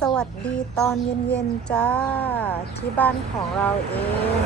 สวัสดีตอนเย็นๆจ้า ที่บ้านของเราเอง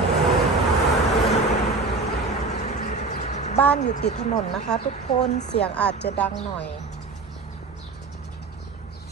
บ้านอยู่ติดถนนนะคะ ทุกคนเสียงอาจจะดังหน่อย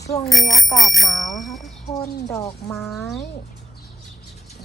ช่วงนี้อากาศหนาวนะคะ ทุกคนดอกไม้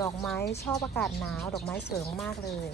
ดอกไม้ชอบอากาศหนาว ดอกไม้สวยมากๆเลย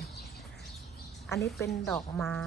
อันนี้เป็นดอกไม้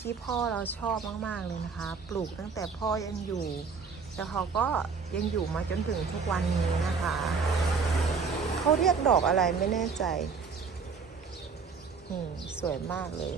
ที่พ่อเราชอบมากๆเลยนะคะ ปลูกตั้งแต่พ่อยังอยู่ แต่เขาก็ยังอยู่มาจนถึงทุกวันนี้นะคะ เขาเรียกดอกอะไรไม่แน่ใจอืมสวยมากเลย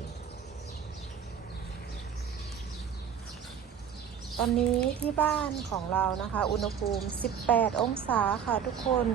ตอนนี้ที่บ้านของเรานะคะ อุณหภูมิ 18 องศาค่ะทุกคน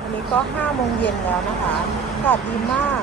อันนี้ก็5โมงเย็นแล้วนะคะอากาศดีมาก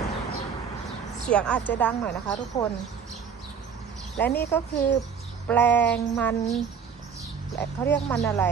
เสียงอาจจะดังหน่อยนะคะทุกคน และนี่ก็คือแปลงมัน เขาเรียกมันอะไร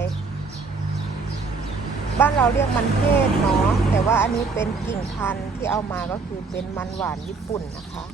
บ้านเราเรียกมันเทศเนาะแต่ว่าอันนี้เป็นกิ่งพันธุ์ที่เอามาก็คือเป็นมันหวานญี่ปุ่นนะคะ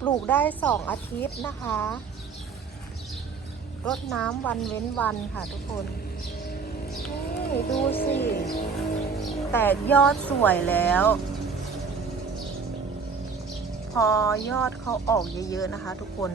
ปลูกได้สองอาทิตย์นะคะรดน้ำวันเว้นวันค่ะทุกคนนี่ดูสิ แต่ยอดสวยแล้ว พอยอดเขาออกเยอะๆนะคะทุกคน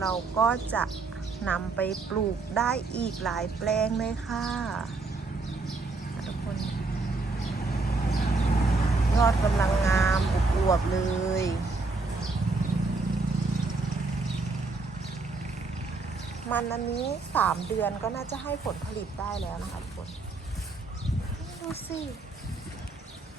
เราก็จะนำไปปลูกได้อีกหลายแปลงเลยค่ะทุกคนยอดกำลังงามอวบๆเลยมันอันนี้สามเดือนก็น่าจะให้ผลผลิตได้แล้วนะคะทุกคนดูสิ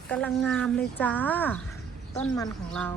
กำลังงามเลยจ้า ต้นมันของเรา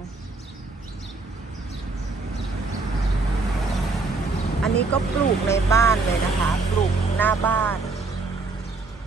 อันนี้ก็ปลูกในบ้านเลยนะคะ ปลูกหน้าบ้าน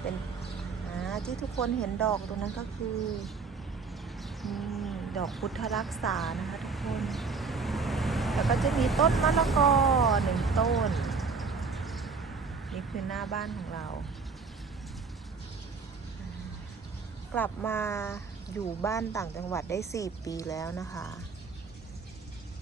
เป็นอ่าที่ทุกคนเห็นดอกตรงนั้นก็คือนี่ดอกพุทธรักษานะคะทุกคน แล้วก็จะมีต้นมะละกอหนึ่งต้น นี่คือหน้าบ้านของเรา กลับมาอยู่บ้านต่างจังหวัดได้สี่ปีแล้วนะคะ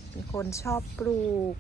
เป็นคนชอบปลูก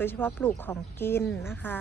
โดยเฉพาะปลูกของกินนะคะ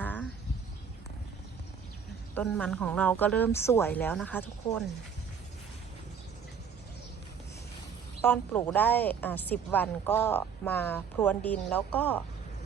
ต้นมันของเราก็เริ่มสวยแล้วนะคะทุกคน ตอนปลูกได้อ่าสิบวันก็มาพรวนดินแล้วก็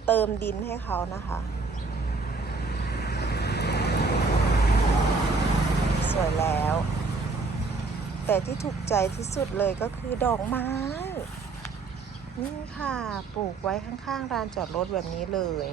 เติมดินให้เขานะคะสวยแล้ว แต่ที่ถูกใจที่สุดเลยก็คือดอกไม้ นี่ค่ะปลูกไว้ข้างๆร้านจอดรถแบบนี้เลย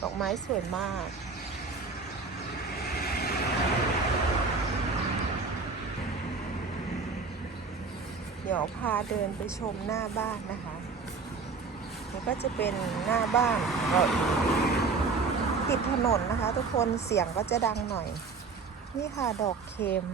ดอกไม้สวยมาก เดี๋ยวพาเดินไปชมหน้าบ้านนะคะแล้วก็จะเป็นหน้าบ้านเราติดถนนนะคะ ทุกคนเสียงก็จะดังหน่อย นี่ค่ะดอกเข็ม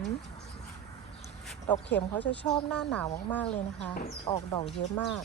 ดอกเข็มเขาจะชอบหน้าหนาวมากๆเลยนะคะ ออกดอกเยอะมาก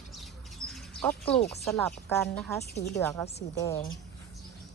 ก็ปลูกสลับกันนะคะ สีเหลืองกับสีแดง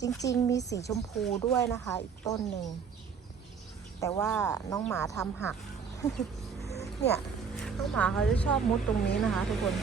จริงๆ มีสีชมพูด้วยนะคะ อีกต้นหนึ่ง แต่ว่าน้องหมาทำหัก เนี่ยน้องหมาเขาจะชอบมุดตรงนี้นะคะ ทุกคน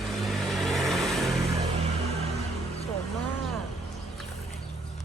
สวยมาก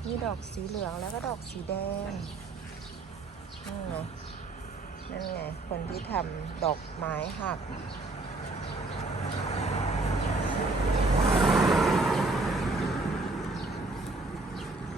มีดอกสีเหลืองแล้วก็ดอกสีแดงนี่ไง นั่นไง คนที่ทำดอกไม้หัก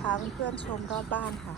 พาเพื่อนชมรอบบ้านค่ะ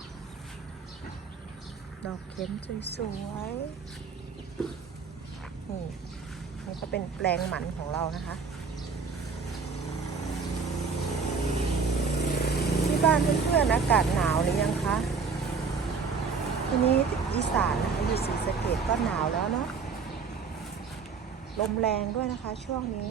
ดอกเข็มสวยๆ นี่นี่ก็เป็นแปลงหมันของเรานะคะ ที่บ้านเพื่อนๆอากาศหนาวหรือยังคะ ทีนี้อีสานนะคะอยู่ศรีสะเกดก็หนาวแล้วเนาะลมแรงด้วยนะคะช่วงนี้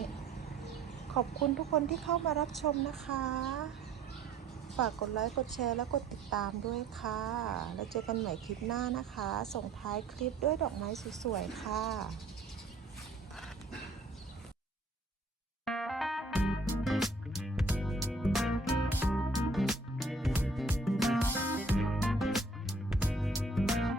ขอบคุณทุกคนที่เข้ามารับชมนะคะ ฝากกดไลค์กดแชร์และกดติดตามด้วยค่ะ แล้วเจอกันใหม่คลิปหน้านะคะ ส่งท้ายคลิปด้วยดอกไม้สวยๆค่ะ